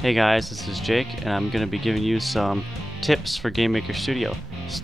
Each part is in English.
Hey guys, this is Jake, and I'm going to be giving you some tips for GameMaker Studio.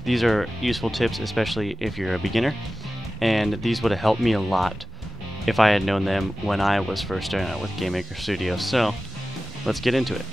These are useful tips, especially if you're a beginner, and these would have helped me a lot if I had known them when I was first starting out with GameMaker Studio. So, let's get into it.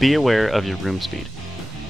Be aware of your room speed.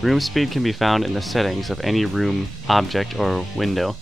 Room speed can be found in the settings of any room object or window,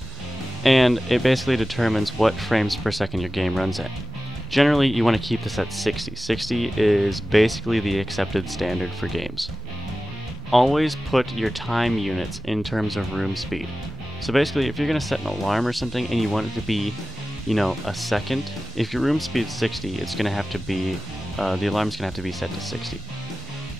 and it basically determines what frames per second your game runs at. Generally, you want to keep this at 60. 60 is basically the accepted standard for games. Always put your time units in terms of room speed. So basically, if you're going to set an alarm or something and you want it to be, you know, a second, if your room speed is 60, it's going to have to be, uh, the alarm's going to have to be set to 60.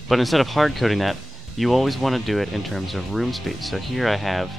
But instead of hard coding that, you always want to do it in terms of room speed. So here I have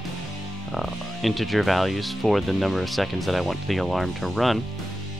uh, integer values for the number of seconds that I want the alarm to run,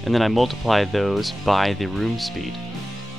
and then I multiply those by the room speed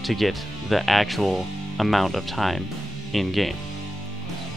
to get the actual amount of time in game.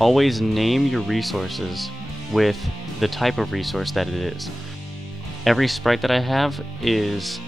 Always name your resources with the type of resource that it is. Every sprite that I have is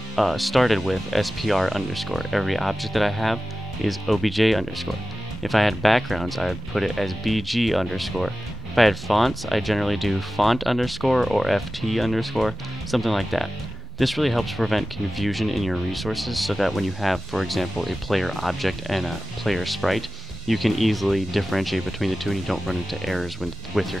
uh, started with SPR underscore. Every object that I have is OBJ underscore. If I had backgrounds, I would put it as BG underscore. If I had fonts, I generally do font underscore or FT underscore, something like that. This really helps prevent confusion in your resources so that when you have, for example, a player object and a player sprite, you can easily differentiate between the two and you don't run into errors with, your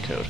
code.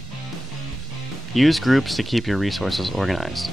Use groups to keep your resources organized.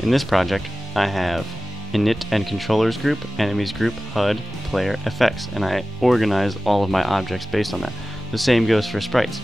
In this project, I have init and controllers group, enemies group, HUD, player, effects, and I organize all of my objects based on that. The same goes for sprites.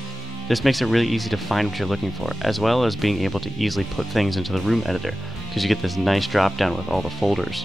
This makes it really easy to find what you're looking for, as well as being able to easily put things into the room editor, because you get this nice drop down with all the folders.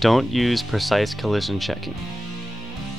Don't use precise collision checking.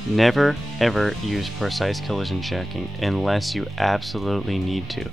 Never ever use precise collision checking unless you absolutely need to.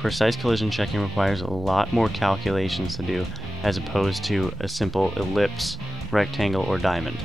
Precise collision checking requires a lot more calculations to do as opposed to a simple ellipse, rectangle, or diamond.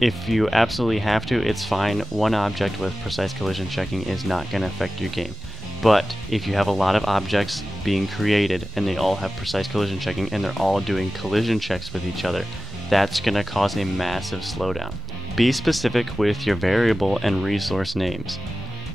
If you absolutely have to, it's fine. One object with precise collision checking is not going to affect your game. But if you have a lot of objects being created and they all have precise collision checking and they're all doing collision checks with each other, that's going to cause a massive slowdown. Be specific with your variable and resource names.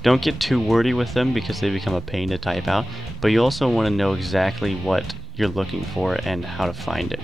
Don't get too wordy with them because they become a pain to type out, but you also want to know exactly what you're looking for and how to find it.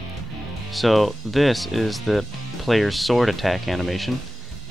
So this is the player's sword attack animation,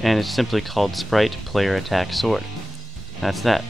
and it's simply called sprite player attack sword. That's that.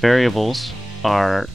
Variables are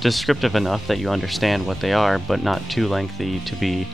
descriptive enough that you understand what they are, but not too lengthy to be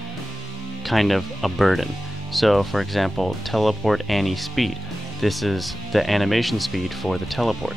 kind of a burden. So, for example, teleport anim speed. This is the animation speed for the teleport.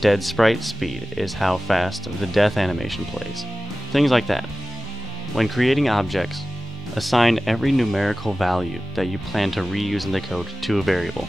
Dead sprite speed is how fast the death animation plays. Things like that. When creating objects, assign every numerical value that you plan to reuse in the code to a variable.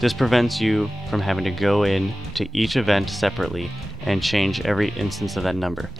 This prevents you from having to go in to each event separately and change every instance of that number.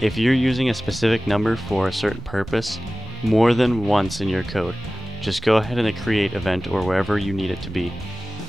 If you're using a specific number for a certain purpose more than once in your code, just go ahead and create event or wherever you need it to be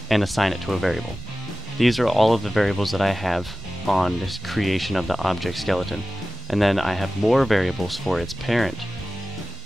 and assign it to a variable. These are all of the variables that I have on this creation of the object skeleton. And then I have more variables for its parent,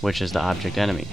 which is the object enemy.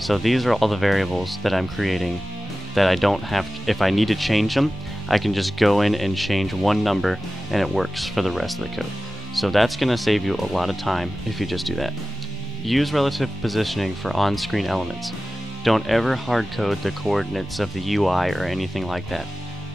So these are all the variables that I'm creating that I don't have, if I need to change them, I can just go in and change one number and it works for the rest of the code. So that's going to save you a lot of time if you just do that. Use relative positioning for on-screen elements. Don't ever hard code the coordinates of the UI or anything like that.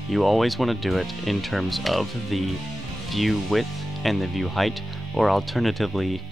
You always want to do it in terms of the view width and the view height, or alternatively,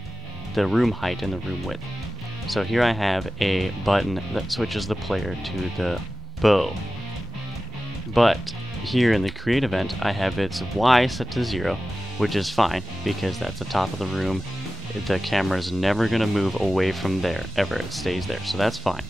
the room height and the room width. So here I have a button that switches the player to the bow. But here in the create event, I have its Y set to zero, which is fine because that's the top of the room. The camera is never going to move away from there, ever. It stays there, so that's fine.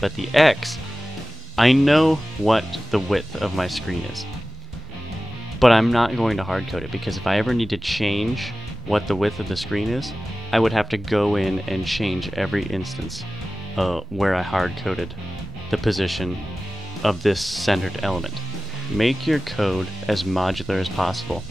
But the X, I know what the width of my screen is. But I'm not going to hard code it because if I ever need to change what the width of the screen is, I would have to go in and change every instance uh, where I hard coded the position of this centered element. Make your code as modular as possible.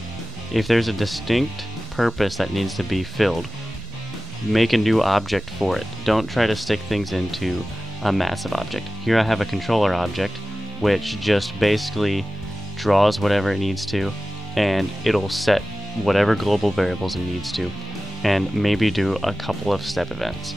If there's a distinct purpose that needs to be filled, make a new object for it. Don't try to stick things into a massive object. Here I have a controller object, which just basically draws whatever it needs to, and it'll set whatever global variables it needs to, and maybe do a couple of step events.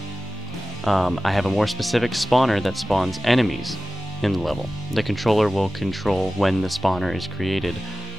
Um, I have a more specific spawner that spawns enemies in the level. The controller will control when the spawner is created,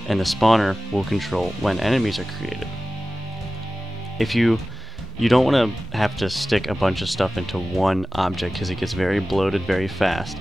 and the spawner will control when enemies are created. If you you don't want to have to stick a bunch of stuff into one object because it gets very bloated very fast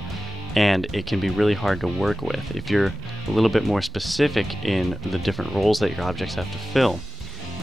and it can be really hard to work with. If you're a little bit more specific in the different roles that your objects have to fill,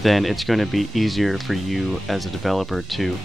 then it's going to be easier for you as a developer to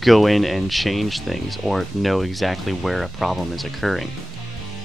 go in and change things or know exactly where a problem is occurring.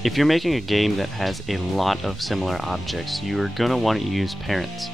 If you're making a game that has a lot of similar objects, you're going to want to use parents.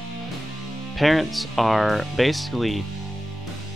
Parents are basically,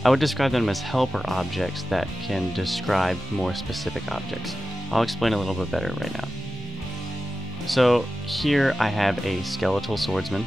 I would describe them as helper objects that can describe more specific objects. I'll explain a little bit better right now. So here I have a skeletal swordsman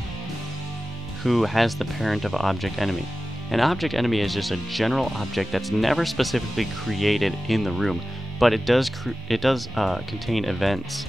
who has the parent of object enemy. An object enemy is just a general object that's never specifically created in the room, but it does it does uh, contain events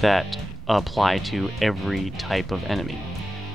that apply to every type of enemy.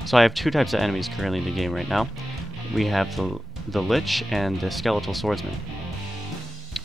So I have two types of enemies currently in the game right now. We have the the Lich and the Skeletal Swordsman.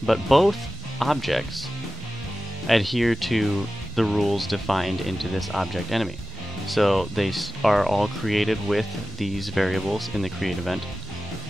But both objects adhere to the rules defined into this object enemy. So they are all created with these variables in the create event.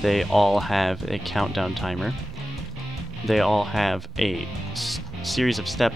They all have a countdown timer. They all have a series of step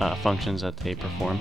uh, functions that they perform.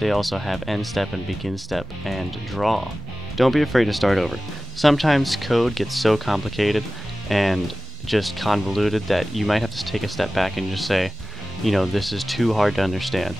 They also have end step and begin step and draw. Don't be afraid to start over. Sometimes code gets so complicated and just convoluted that you might have to take a step back and just say, you know, this is too hard to understand.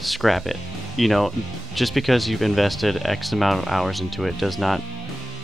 Scrap it. You know, just because you've invested X amount of hours into it does not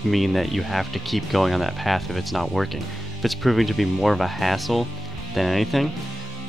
mean that you have to keep going on that path if it's not working. If it's proving to be more of a hassle than anything,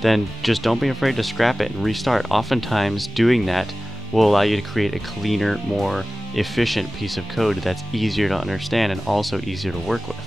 then just don't be afraid to scrap it and restart. Oftentimes, doing that will allow you to create a cleaner, more efficient piece of code that's easier to understand and also easier to work with.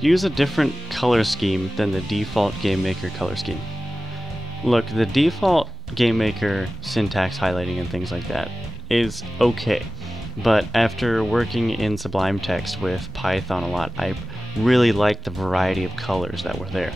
Use a different color scheme than the default GameMaker color scheme. Look, the default GameMaker syntax highlighting and things like that is okay. But after working in Sublime Text with Python a lot, I really liked the variety of colors that were there.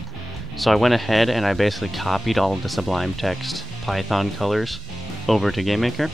So I went ahead and I basically copied all of the Sublime Text Python colors over to GameMaker,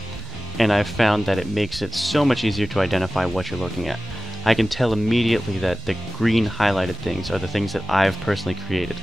and I found that it makes it so much easier to identify what you're looking at. I can tell immediately that the green highlighted things are the things that I've personally created.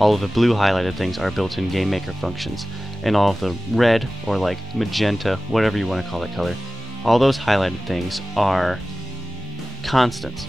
All of the blue highlighted things are built-in GameMaker functions, and all of the red, or like magenta, whatever you want to call that color, all those highlighted things are constants.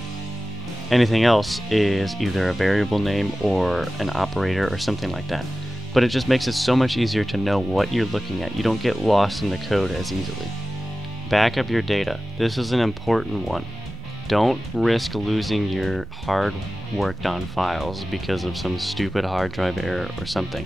Anything else is either a variable name or an operator or something like that. But it just makes it so much easier to know what you're looking at. You don't get lost in the code as easily. Back up your data. This is an important one. Don't risk losing your hard worked on files because of some stupid hard drive error or something.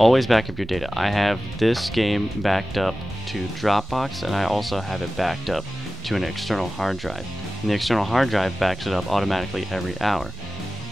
Always back up your data. I have this game backed up to Dropbox and I also have it backed up to an external hard drive. And the external hard drive backs it up automatically every hour.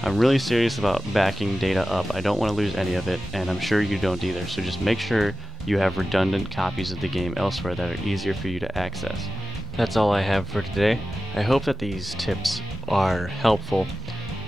I'm really serious about backing data up. I don't want to lose any of it, and I'm sure you don't either. So just make sure you have redundant copies of the game elsewhere that are easier for you to access. That's all I have for today. I hope that these tips are helpful,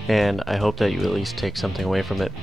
and I hope that you at least take something away from it.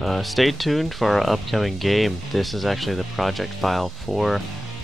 Uh, stay tuned for our upcoming game. This is actually the project file for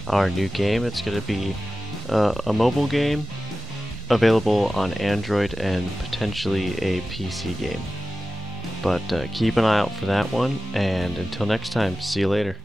our new game. It's going to be uh, a mobile game available on Android and potentially a PC game. But uh, keep an eye out for that one, and until next time, see you later.